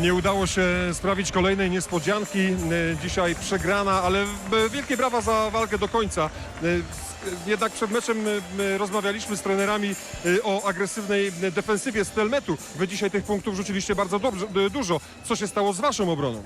Nie udało się sprawić kolejnej niespodzianki. E, Dzisiaj przegrana, ale wielkie brawa za walkę do końca. S- Jednak przed meczem my rozmawialiśmy z trenerami o agresywnej defensywie Stelmetu. Wy dzisiaj tych punktów rzuciliście bardzo dobrze, dużo. Co się stało z waszą obroną?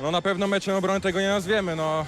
No na pewno meczem obrony tego nie nazwiemy, no.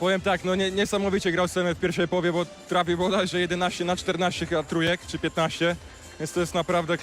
Powiem tak, no nie, niesamowicie grał Semet w pierwszej połowie, bo trafił bodajże 11 na 14 chyba trójek, czy 15, więc to jest naprawdę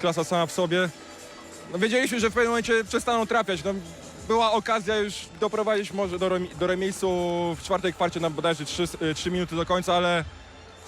klasa sama w sobie. No wiedzieliśmy, że w pewnym momencie przestaną trafiać, no była okazja już doprowadzić może do, remi, do remisu w czwartej kwarcie na bodajże 3, 3 minuty do końca, ale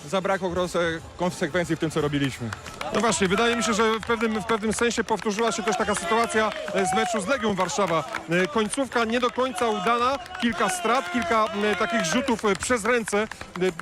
zabrakło konse- konsekwencji w tym, co robiliśmy. No właśnie, wydaje mi się, że w pewnym, w pewnym sensie powtórzyła się też taka sytuacja e, z meczu z Legią Warszawa. E, Końcówka nie do końca udana, kilka strat, kilka e, takich rzutów e, przez ręce. E,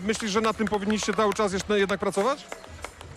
Myślisz, że na tym powinniście cały czas jeszcze jednak pracować?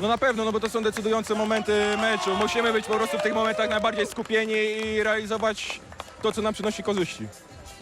No na pewno, no bo to są decydujące momenty meczu. Musimy być po prostu w tych momentach najbardziej skupieni i realizować to, co nam przynosi korzyści.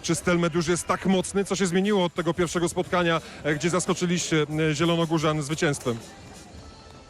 Czy Stelmed już jest tak mocny? Co się zmieniło od tego pierwszego spotkania, e, gdzie zaskoczyliście e, Zielonogórzan zwycięstwem?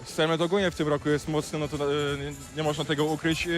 Stelmet ogólnie w tym roku jest mocny, no to e, nie, nie można tego ukryć. E,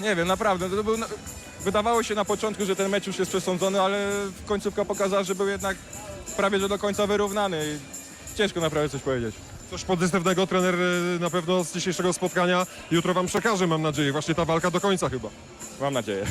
Nie wiem, naprawdę, to był, na- wydawało się na początku, że ten mecz już jest przesądzony, ale końcówka pokazała, że był jednak prawie że do końca wyrównany. I Ciężko naprawdę coś powiedzieć. Coś pozytywnego trener e, na pewno z dzisiejszego spotkania jutro wam przekaże, mam nadzieję. Właśnie ta walka do końca chyba. Mam nadzieję.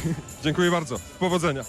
Dziękuję bardzo. Powodzenia.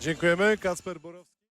Dziękujemy. Kasper Borowski.